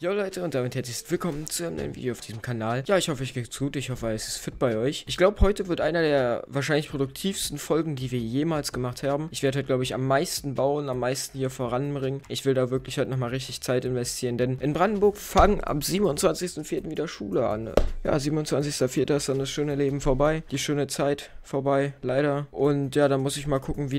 Jo Leute und damit herzlich willkommen zu einem neuen Video auf diesem Kanal. Ja, ich hoffe, euch geht's gut, ich hoffe, es ist fit bei euch. Ich glaube, heute wird einer der wahrscheinlich produktivsten Folgen, die wir jemals gemacht haben. Ich werde heute, glaube ich, am meisten bauen, am meisten hier voranbringen. Ich will da wirklich heute nochmal richtig Zeit investieren, denn in Brandenburg fangen am 27.04. wieder Schule an. Ja, 27.04. ist dann das schöne Leben vorbei, die schöne Zeit vorbei, leider. Und ja, dann muss ich mal gucken, wie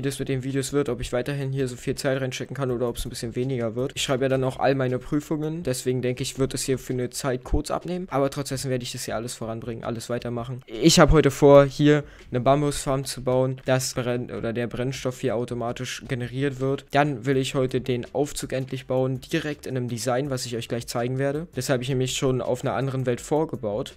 das mit den Videos wird, ob ich weiterhin hier so viel Zeit reinstecken kann oder ob es ein bisschen weniger wird. Ich schreibe ja dann auch all meine Prüfungen, deswegen Deswegen denke ich, wird es hier für eine Zeit kurz abnehmen. Aber trotzdem werde ich das hier alles voranbringen, alles weitermachen. Ich habe heute vor, hier eine Bambusfarm zu bauen, dass brennt oder der Brennstoff hier automatisch generiert wird. Dann will ich heute den Aufzug endlich bauen, direkt in einem Design, was ich euch gleich zeigen werde. Das habe ich nämlich schon auf einer anderen Welt vorgebaut.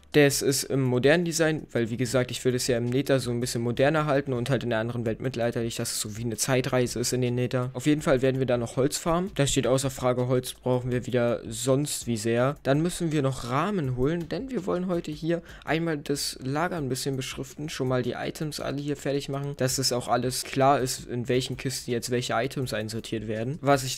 Das ist im modernen Design, weil wie gesagt, ich will das ja im Nether so ein bisschen moderner halten und halt in der anderen Welt mittelalterlich, dass es so wie eine Zeitreise ist in den Nether. Auf jeden Fall werden wir da noch Holz farmen. Da steht außer Frage, Holz brauchen wir wieder sonst sonst wie sehr. Dann müssen wir noch Rahmen holen, denn wir wollen heute hier einmal das Lager ein bisschen beschriften, schon mal die Items alle hier fertig machen, dass es auch alles klar ist, in welchen Kisten jetzt welche Items einsortiert werden. Was ich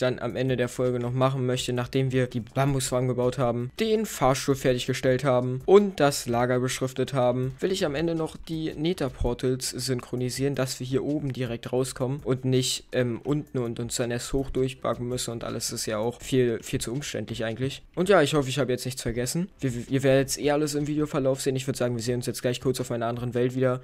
dann am Ende der Folge noch machen möchte, nachdem wir die Bambusfarm gebaut haben, den Fahrstuhl fertiggestellt haben und das Lager beschriftet haben, will ich am Ende noch die Nether-Portals synchronisieren, dass wir hier oben direkt rauskommen und nicht ähm, unten und uns dann erst hoch durchbacken müssen und alles ist ja auch viel, viel zu umständlich eigentlich. Und ja, ich hoffe, ich habe jetzt nichts vergessen. Wir, ihr werdet jetzt eh alles im Videoverlauf sehen. Ich würde sagen, wir sehen uns jetzt gleich kurz auf einer anderen Welt wieder.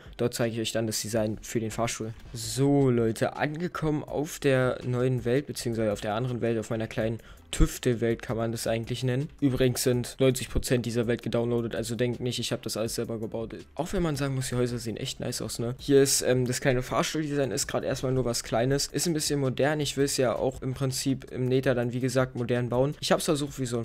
Dort zeige ich euch dann das Design für den Fahrstuhl. So, Leute, angekommen auf der neuen Welt, beziehungsweise auf der anderen Welt, auf meiner kleinen Tüfte-Welt kann man das eigentlich nennen. Übrigens sind 90% dieser Welt gedownloadet, also denkt nicht, ich habe das alles selber gebaut. Auch wenn man sagen muss, die Häuser sehen echt nice aus, ne? Hier ist ähm, das kleine Fahrstuhldesign, ist gerade erstmal nur was Kleines. Ist ein bisschen modern, ich will es ja auch im Prinzip im Nether dann, wie gesagt, modern bauen. Ich habe es versucht, wie so ein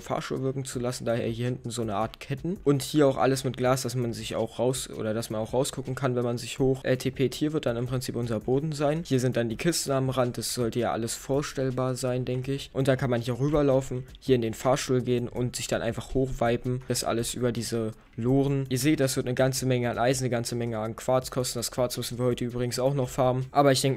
Fahrstuhl wirken zu lassen, daher hier hinten so eine Art Ketten. Und hier auch alles mit Glas, dass man sich auch raus, oder dass man auch rausgucken kann, wenn man sich hoch LTP. Hier wird dann im Prinzip unser Boden sein. Hier sind dann die Kisten am Rand, das sollte ja alles vorstellbar sein, denke ich. Und dann kann man hier rüber rüberlaufen, hier in den Fahrstuhl gehen und sich dann einfach hochwipen. Das alles über diese Loren. Ihr seht, das wird eine ganze Menge an Eisen, eine ganze Menge an Quarz kosten. Das Quarz müssen wir heute übrigens auch noch farmen. Aber ich denke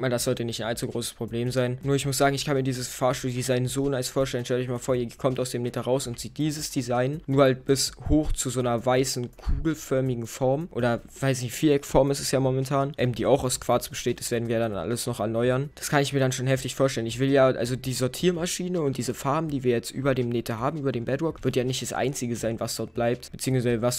mal, das sollte nicht ein allzu großes Problem sein. Nur ich muss sagen, ich kann mir dieses Fahrstuhldesign so nice vorstellen. Stellt euch mal vor, ihr kommt aus dem Nether raus und sieht dieses Design nur halt bis hoch zu so einer weißen, kugelförmigen Form. Oder, weiß ich nicht, Viereckform ist es ja momentan. Ähm, die auch aus Quarz besteht. Das werden wir dann alles noch erneuern. Das kann ich mir dann schon heftig vorstellen. Ich will ja, also die Sortiermaschine und diese Farben, die wir jetzt über dem Nether haben, über dem Bedrock, wird ja nicht das einzige sein, was dort bleibt. Beziehungsweise was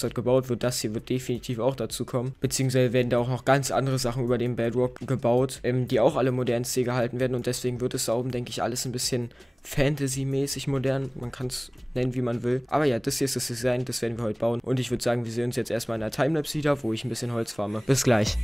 dort gebaut wird. Das hier wird definitiv auch dazu kommen. Beziehungsweise werden da auch noch ganz andere Sachen über den Bedrock gebaut, ähm, die auch alle modern Stil gehalten werden. Und deswegen wird es da oben, denke ich, alles ein bisschen Fantasy-mäßig modern. Man kann es nennen, wie man will. Aber ja, das hier ist das Design, das werden wir heute bauen. Und ich würde sagen, wir sehen uns jetzt erstmal in der Timelapse wieder, wo ich ein bisschen Holz farme. Bis gleich.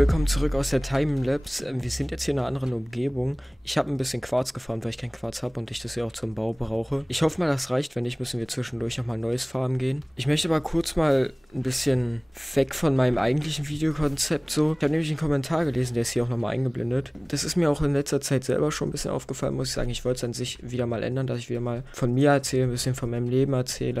Zurück aus der Timelapse. Ähm, wir sind jetzt hier in einer anderen Umgebung. Ich habe ein bisschen Quarz gefarmt, weil ich keinen Quarz habe und ich das ja auch zum Bau brauche. Ich hoffe mal, das reicht. Wenn nicht, müssen wir zwischendurch nochmal neues Farmen gehen. Ich möchte aber kurz mal ein bisschen weg von meinem eigentlichen Videokonzept so. Ich habe nämlich einen Kommentar gelesen, der ist hier auch nochmal eingeblendet. Das ist mir auch in letzter Zeit selber schon ein bisschen aufgefallen, muss ich sagen. Ich wollte es an sich wieder mal ändern, dass ich wieder mal von mir erzähle, ein bisschen von meinem Leben erzähle,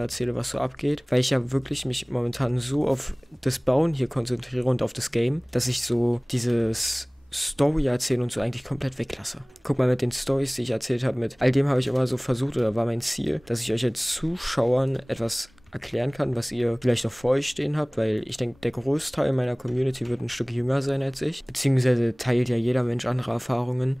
erzähle, was so abgeht. Weil ich ja wirklich mich momentan so auf das Bauen hier konzentriere und auf das Game, dass ich so dieses Story erzählen und so eigentlich komplett weglasse. Guck mal mit den Stories, die ich erzählt habe, mit all dem habe ich immer so versucht oder war mein Ziel, dass ich euch als Zuschauern etwas erklären kann, was ihr vielleicht noch vor euch stehen habt, weil ich denke, der Großteil meiner Community wird ein Stück jünger sein als ich, beziehungsweise teilt ja jeder Mensch andere Erfahrungen.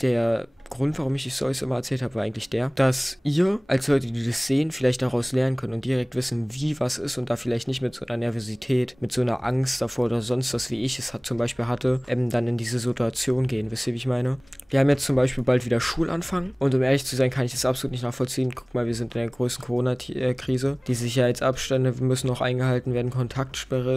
Der Grund, warum ich es euch immer erzählt habe, war eigentlich der, dass ihr als Leute, die das sehen, vielleicht daraus lernen können und direkt wissen, wie was ist und da vielleicht nicht mit so einer Nervosität, mit so einer Angst davor oder sonst was, wie ich es hat, zum Beispiel hatte, ähm, dann in diese Situation gehen. Wisst ihr, wie ich meine? Wir haben jetzt zum Beispiel bald wieder Schulanfang und um ehrlich zu sein, kann ich das absolut nicht nachvollziehen. Guck mal, wir sind in der größten Corona-Krise. Die Sicherheitsabstände müssen noch eingehalten werden, Kontaktsperre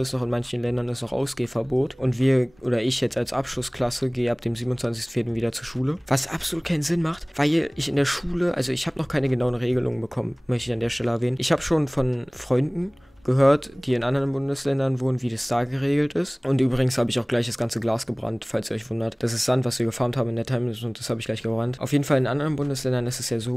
ist noch in manchen Ländern ist noch Ausgehverbot und wir oder ich jetzt als Abschlussklasse gehe ab dem 27.04. wieder zur Schule. Was absolut keinen Sinn macht, weil ich in der Schule, also ich habe noch keine genauen Regelungen bekommen, möchte ich an der Stelle erwähnen. Ich habe schon von Freunden gehört, die in anderen Bundesländern wohnen, wie das da geregelt ist. Und übrigens habe ich auch gleich das ganze Glas gebrannt, falls ihr euch wundert. Das ist Sand, was wir gefarmt haben in der Timeless und das habe ich gleich gebrannt. Auf jeden Fall in anderen Bundesländern ist es ja so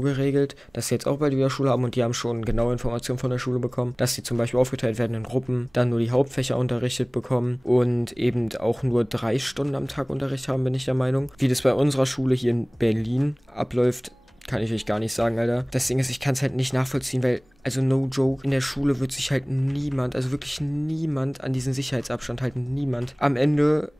geregelt, dass sie jetzt auch bald wieder Schule haben und die haben schon genaue Informationen von der Schule bekommen, dass sie zum Beispiel aufgeteilt werden in Gruppen, dann nur die Hauptfächer unterrichtet bekommen und eben auch nur drei Stunden am Tag Unterricht haben, bin ich der Meinung. Wie das bei unserer Schule hier in Berlin abläuft, kann ich euch gar nicht sagen, Alter. Das Ding ist, ich kann es halt nicht nachvollziehen, weil also no joke, in der Schule wird sich halt niemand, also wirklich niemand an diesen Sicherheitsabstand halten. Niemand. Am Ende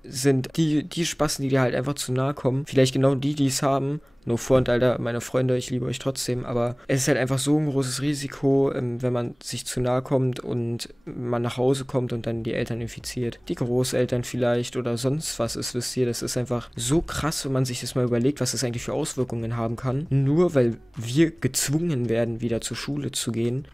sind die, die Spassen, die dir halt einfach zu nahe kommen, vielleicht genau die, die es haben, No front, Alter, meine Freunde, ich liebe euch trotzdem, aber es ist halt einfach so ein großes Risiko, ähm, wenn man sich zu nahe kommt und man nach Hause kommt und dann die Eltern infiziert. Die Großeltern vielleicht oder sonst was ist, wisst ihr, das ist einfach so krass, wenn man sich das mal überlegt, was das eigentlich für Auswirkungen haben kann. Nur weil wir gezwungen werden, wieder zur Schule zu gehen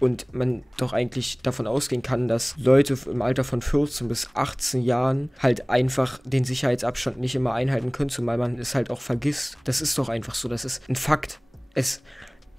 und man doch eigentlich davon ausgehen kann, dass Leute im Alter von 14 bis 18 Jahren halt einfach den Sicherheitsabstand nicht immer einhalten können, zumal man es halt auch vergisst. Das ist doch einfach so, das ist ein Fakt. Es,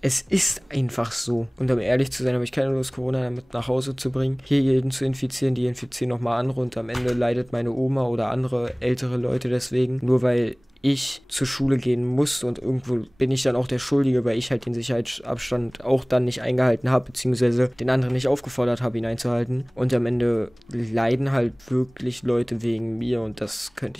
es ist einfach so. Und um ehrlich zu sein, habe ich keine Lust, Corona damit nach Hause zu bringen, hier jeden zu infizieren, die infizieren nochmal andere und am Ende leidet meine Oma oder andere ältere Leute deswegen, nur weil ich zur Schule gehen musste und irgendwo bin ich dann auch der Schuldige, weil ich halt den Sicherheitsabstand auch dann nicht eingehalten habe, beziehungsweise den anderen nicht aufgefordert habe, ihn einzuhalten. Und am Ende leiden halt wirklich Leute wegen mir und das könnte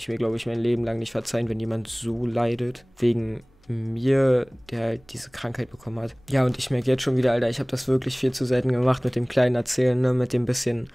ich mir, glaube ich, mein Leben lang nicht verzeihen, wenn jemand so leidet, wegen mir, der halt diese Krankheit bekommen hat. Ja, und ich merke jetzt schon wieder, Alter, ich habe das wirklich viel zu selten gemacht mit dem kleinen Erzählen, ne, mit dem bisschen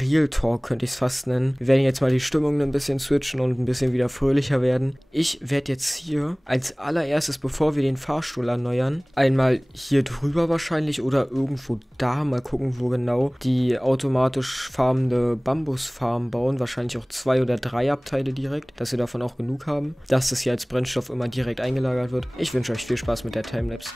Real Talk könnte ich es fast nennen. Wir werden jetzt mal die Stimmung ein bisschen switchen und ein bisschen wieder fröhlicher werden. Ich werde jetzt hier als allererstes, bevor wir den Fahrstuhl erneuern, einmal hier drüber wahrscheinlich oder irgendwo da mal gucken, wo genau die automatisch farmende Bambusfarm bauen. Wahrscheinlich auch zwei oder drei Abteile direkt, dass wir davon auch genug haben, dass das hier als Brennstoff immer direkt eingelagert wird. Ich wünsche euch viel Spaß mit der Timelapse.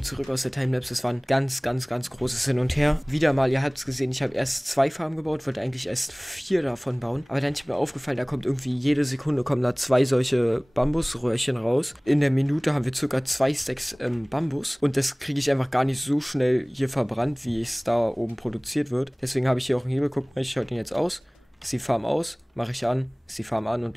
Willkommen zurück aus der Timelapse. Es war ein ganz, ganz, ganz großes Hin und Her. Wieder mal, ihr habt es gesehen, ich habe erst zwei Farben gebaut, wollte eigentlich erst vier davon bauen. Aber dann ist mir aufgefallen, da kommt irgendwie jede Sekunde kommen da zwei solche Bambusröhrchen raus. In der Minute haben wir circa zwei Stacks ähm, Bambus. Und das kriege ich einfach gar nicht so schnell hier verbrannt, wie es da oben produziert wird. Deswegen habe ich hier auch einen Hebel. Guckt mal, ich schalte ihn jetzt aus. Ist die Farm aus, mache ich an, ist die Farm an und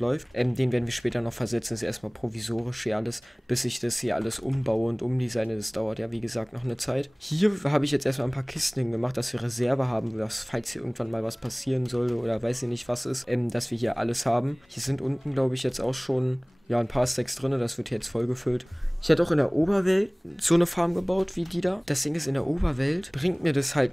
läuft. Ähm, den werden wir später noch versetzen. Ist erstmal provisorisch hier alles, bis ich das hier alles umbaue und umdesigne. Das dauert ja, wie gesagt, noch eine Zeit. Hier habe ich jetzt erstmal ein paar Kisten hingemacht, dass wir Reserve haben, dass, falls hier irgendwann mal was passieren sollte oder weiß ich nicht was ist, ähm, dass wir hier alles haben. Hier sind unten, glaube ich, jetzt auch schon ja, ein paar Stacks drin, das wird jetzt vollgefüllt. Ich hatte auch in der Oberwelt so eine Farm gebaut wie die da. Das Ding ist, in der Oberwelt bringt mir das halt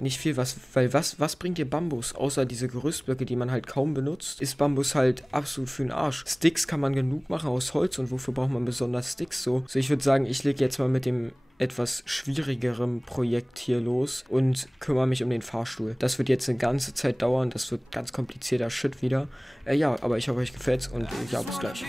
nicht viel, was, weil was, was bringt dir Bambus? Außer diese Gerüstblöcke, die man halt kaum benutzt, ist Bambus halt absolut für den Arsch. Sticks kann man genug machen aus Holz und wofür braucht man besonders Sticks so? So, ich würde sagen, ich lege jetzt mal mit dem etwas schwierigerem Projekt hier los und kümmere mich um den Fahrstuhl. Das wird jetzt eine ganze Zeit dauern, das wird ganz komplizierter Shit wieder. Äh, ja, aber ich hoffe, euch gefällt's und äh, ja, bis gleich.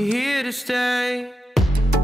You're here to stay.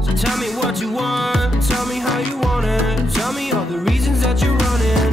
So tell me what you want, tell me how you want it. Tell me all the reasons that you're running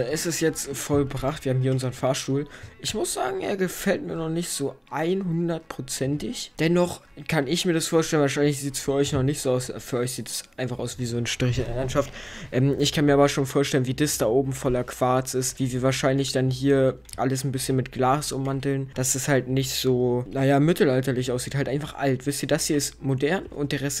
es ist jetzt vollbracht. Wir haben hier unseren Fahrstuhl. Ich muss sagen, er gefällt mir noch nicht so 100%ig. Dennoch kann ich mir das vorstellen. Wahrscheinlich sieht es für euch noch nicht so aus. Für euch sieht es einfach aus wie so ein Strich in der Landschaft. Ähm, ich kann mir aber schon vorstellen, wie das da oben voller Quarz ist. Wie wir wahrscheinlich dann hier alles ein bisschen mit Glas ummanteln. Dass es halt nicht so, naja, mittelalterlich aussieht. Halt einfach alt. Wisst ihr, das hier ist modern und der Rest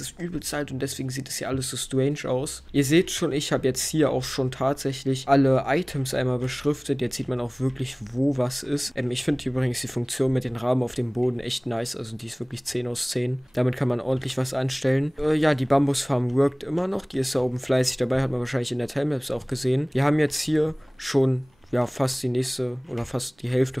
ist übelst alt. Und deswegen sieht es hier alles so strange aus. Ihr seht schon, ich habe jetzt hier auch schon tatsächlich alle Items einmal beschriftet. Jetzt sieht man auch wirklich, wo was ist. Ähm, ich finde übrigens die Funktion mit den Rahmen auf dem Boden echt nice. Also die ist wirklich 10 aus 10. Damit kann man ordentlich was anstellen. Äh, ja, die Bambusfarm workt immer noch. Die ist da oben fleißig dabei. Hat man wahrscheinlich in der Timemaps auch gesehen. Wir haben jetzt hier schon ja, fast die nächste oder fast die Hälfte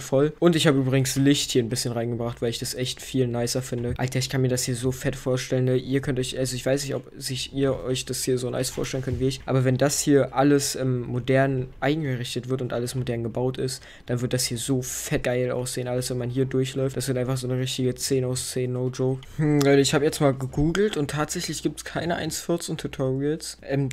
voll. Und ich habe übrigens Licht hier ein bisschen reingebracht, weil ich das echt viel nicer finde. Alter, ich kann mir das hier so fett vorstellen. Ne? Ihr könnt euch, also ich weiß nicht, ob sich ihr euch das hier so nice vorstellen könnt wie ich, aber wenn das hier alles ähm, modern eingerichtet wird und alles modern gebaut ist, dann wird das hier so fett geil aussehen. Alles, wenn man hier durchläuft, das wird einfach so eine richtige 10 aus 10, no joke. Hm, Leute, ich habe jetzt mal gegoogelt und tatsächlich gibt es keine 1.14 Tutorials ähm,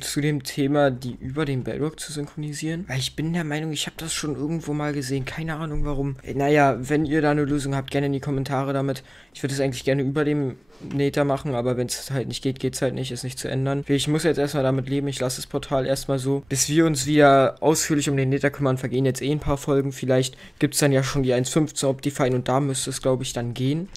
zu dem Thema, die über den Bedrock zu synchronisieren. Weil ich bin der Meinung, ich habe das schon irgendwo mal gesehen. Keine Ahnung warum. Äh, Naja, wenn ihr da eine Lösung habt, gerne in die Kommentare damit. Ich würde es eigentlich gerne über dem Nether machen, aber wenn es halt nicht geht, geht es halt nicht, ist nicht zu ändern. Ich muss jetzt erstmal damit leben, ich lasse das Portal erstmal so. Bis wir uns wieder ausführlich um den Nether kümmern, vergehen jetzt eh ein paar Folgen. Vielleicht gibt es dann ja schon die 1.15 Optifine und da müsste es, glaube ich, dann gehen.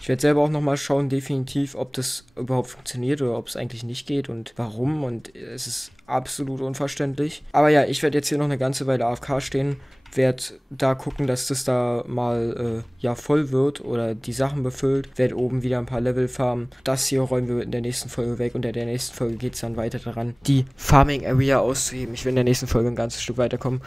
Ich werde selber auch nochmal schauen, definitiv, ob das überhaupt funktioniert oder ob es eigentlich nicht geht und warum. Und es ist absolut unverständlich. Aber ja, ich werde jetzt hier noch eine ganze Weile AFK stehen werde da gucken, dass das da mal äh, ja voll wird oder die Sachen befüllt. Werde oben wieder ein paar Level farmen. Das hier räumen wir in der nächsten Folge weg und in der nächsten Folge geht es dann weiter daran, die Farming Area auszuheben. Ich will in der nächsten Folge ein ganzes Stück weiterkommen.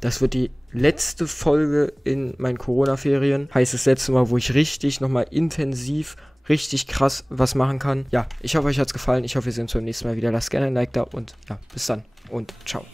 Das wird die letzte Folge in meinen Corona-Ferien. Heißt das letzte Mal, wo ich richtig nochmal intensiv richtig krass was machen kann. Ja, ich hoffe, euch hat es gefallen. Ich hoffe, wir sehen uns beim nächsten Mal wieder. Lasst gerne ein Like da und ja, bis dann und ciao.